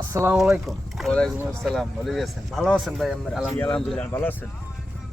আসসালামু আলাইকুম। ওয়ালাইকুম আসসালাম ভালো আছেন? ভালো আছেন ভাই আপনারা? আলহামদুলিল্লাহ। ভালো আছেন?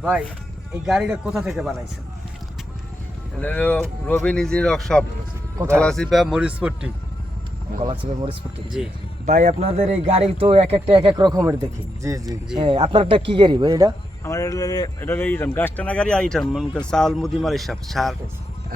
ভাই এই গাড়িটা কোথা থেকে বানাইছেন? রবি নিজের ওয়ার্কশপ গলাচিপা মরিচপট্টি। গলাচিপা মরিচপট্টি? জি। ভাই আপনাদের এই গাড়ি তো এক একটা এক এক রকমের দেখি। জি জি। হ্যাঁ আপনারটা কি গাড়ি ভাই এটা? আমার এটা এইটাম গাছ টানা গাড়ি আর এইটাম মনে করেন চাউল মুদি মাল সব সার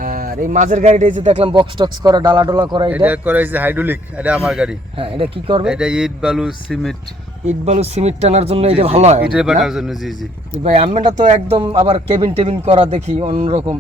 আর এই মাঝের গাড়িটা এই যে দেখলাম বক্স টক্স করা ডালা ডোলা করা এটা এটা করাইছে হাইড্রোলিক এটা আমার গাড়ি। হ্যাঁ এটা কি করবে? এটা ইট বালু সিমেন্ট। ইট বালু সিমেন্ট টানার জন্য এটা ভালো হয় ইটের না? বাটার জন্য জি জি। ভাই তো একদম আবার কেবিন টেবিন করা দেখি অন্যরকম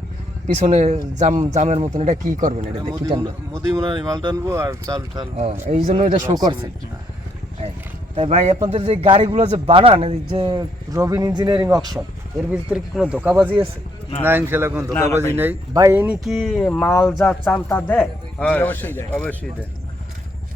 পিছনে জাম জামের মতন। এটা কি করবেন এটা দেখি টানবে মুদি মোনার মাল টানবো আর চাল টাল এই জন্য এটা শো করছে। হ্যাঁ। তাই ভাই আপনাদের যে গাড়িগুলো যে বানান যে রবিন ইঞ্জিনিয়ারিং অকশন এর ভিতরে কি কোনো ধোকাবাজি আছে? না ইনশাল্লাহ কোনো ধোকাবাজি নেই। ভাই এনি কি মাল যা চান তা দেয়? অবশ্যই দেয়। অবশ্যই দেয়।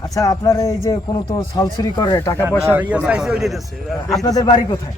আচ্ছা আপনার এই যে কোনো তো সলসুরি করে টাকা পয়সা ইয়া আপনাদের বাড়ি কোথায়?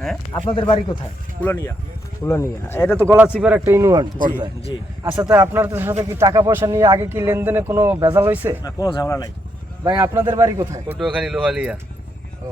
হ্যাঁ? আপনাদের বাড়ি কোথায়? কুলানিয়া ফুলনিয়া এটা তো গলা চিপার একটা ইউনিয়ন পর্যায়ে। জি। আচ্ছা তা আপনাদের সাথে কি টাকা পয়সা নিয়ে আগে কি লেনদেনে কোনো ভেজাল হয়েছে না কোনো ঝামেলা নাই। ভাই আপনাদের বাড়ি কোথায়? পটুয়াখালী লোহালিয়া। ও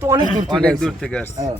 তো অনেক দূর থেকে অনেক আসছে। দূর থেকে আসছে। হ্যাঁ।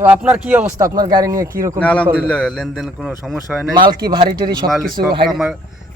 তো আপনার কি অবস্থা? আপনার গাড়ি নিয়ে কি রকম আলহামদুলিল্লাহ লেনদেন কোনো সমস্যা হয় নাই। মাল কি ভারী টারি সবকিছু আমার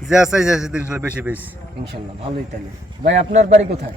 যা চাইছে সেদিন বেশি বেশি ইনশাল্লাহ ভালোই তাহলে। ভাই আপনার বাড়ি কোথায়?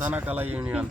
থানা কালা ইউনিয়ন।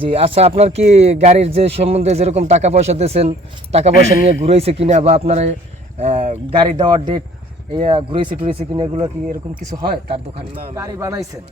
জি আচ্ছা আপনার কি গাড়ির যে সম্বন্ধে যেরকম টাকা পয়সা দিয়েছেন টাকা পয়সা নিয়ে ঘুরাইছে কিনা বা আপনার আহ, গাড়ি দেওয়ার ডেট ঘুরাইছে টুরেছে কিনা এগুলো কি এরকম কিছু হয় তার দোকানে? গাড়ি বানাইছেন?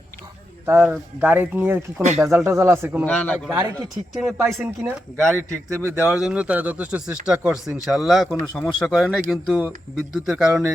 তার গাড়ি নিয়ে কি কোনো ভেজাল টেজাল আছে কোনো? না, না, কোনো গাড়ি কি ঠিক টাইমে পাইছেন কিনা? গাড়ি ঠিক টাইমে দেওয়ার জন্য তারা যথেষ্ট চেষ্টা করছে ইনশাল্লাহ কোনো সমস্যা করে নাই কিন্তু বিদ্যুতের কারণে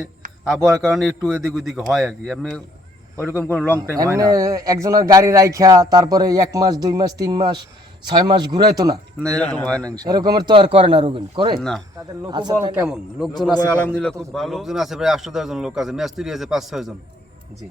আবহাওয়ার কারণে একটু এদিক ওদিক হয় আর কি। আপনি ওইরকম কোনো লং টাইম হয় না। একজনের গাড়ি রাইখা তারপরে এক মাস দুই মাস তিন মাস ছয় মাস ঘুরাই তো না? না এরকম হয় না এরকমের তো আর করে না রবিন করে? না। তাদের লোকবল কেমন? লোকজন আছে আলহামদুলিল্লাহ খুব ভালো লোকজন আছে প্রায় আটশো দশ জন লোক আছে মিস্ত্রি আছে পাঁচ ছয় জন। জি।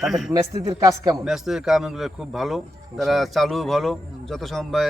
তাদের মেস্ত্রিদের কাজ কেমন? মিস্ত্রির কাম এগুলো খুব ভালো। তারা চালু ভালো। যত সম্ভব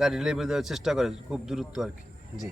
গাড়ি লেবে দেওয়ার চেষ্টা করে খুব দূরত্ব আর কি। জি।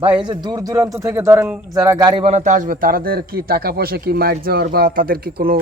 ভাই এই যে দূর দূরান্ত থেকে ধরেন যারা গাড়ি বানাতে আসবে তাদের কি টাকা পয়সা কি মার যাওয়ার বা তাদের কি কোনো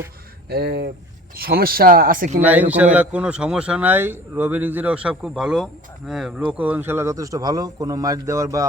সমস্যা আছে কি না ইনশাল্লাহ কোনো সমস্যা নাই। রবি নিজের সব খুব ভালো। হ্যাঁ লোকও ইনশাল্লাহ যথেষ্ট ভালো। কোনো মার দেওয়ার বা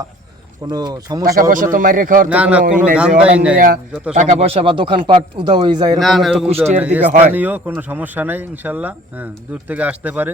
কোনো সমস্যা টাকা পয়সা তো মাইরে খাওয়ার না না কোনো নাই ধান্দাই নাই যত টাকা পয়সা বা দোকানপাট উদা হয়ে যায় এরকম তো কুষ্টিয়ার দিকে হয়। স্থানীয় কোনো সমস্যা নাই ইনশাল্লাহ। হ্যাঁ দূর থেকে আসতে পারে।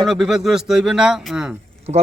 কোনো বিপদগ্রস্ত হইবে না হ্যাঁ।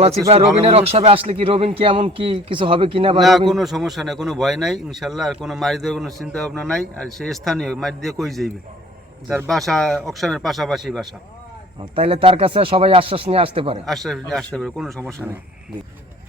যথেষ্ট ভালো রবিনের। আসলে কি রবিন কি এমন কি কিছু হবে কিনা বা না কোনো সমস্যা নাই কোনো ভয় নাই ইনশাল্লাহ। আর কোনো মারি দেওয়ার কোনো চিন্তা ভাবনা নাই আর সে স্থানীয় মারি দিয়ে কই যাইবে? তার বাসা অকশনের পাশাপাশি বাসা। তাইলে তার কাছে সবাই আশ্বাস নিয়ে আসতে পারে। আসতে আসতে পারে কোনো সমস্যা নেই।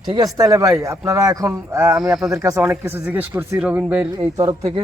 ঠিক আছে তাহলে ভাই আপনারা এখন আমি আপনাদের কাছে অনেক কিছু জিজ্ঞেস করছি রবিন ভাইয়ের এই তরফ থেকে।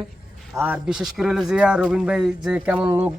আর বিশেষ করে হলো যে রবিন ভাই যে কেমন লোক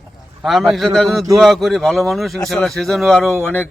আমরা বা তার জন্য দোয়া করি ভালো মানুষ ইনশাল্লাহ সেজন্য আরও অনেক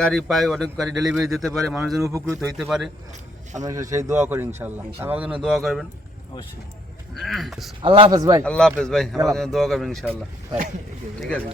গাড়ি পায় অনেক গাড়ি ডেলিভারি দিতে পারে মানুষ যেন উপকৃত হইতে পারে। আমি সেই দোয়া করি ইনশাল্লাহ। আমার জন্য দোয়া করবেন। অবশ্যই। আল্লাহ হাফেজ ভাই। আল্লাহ হাফেজ ভাই আমার জন্য দোয়া করবেন ইনশাল্লাহ। ঠিক আছে।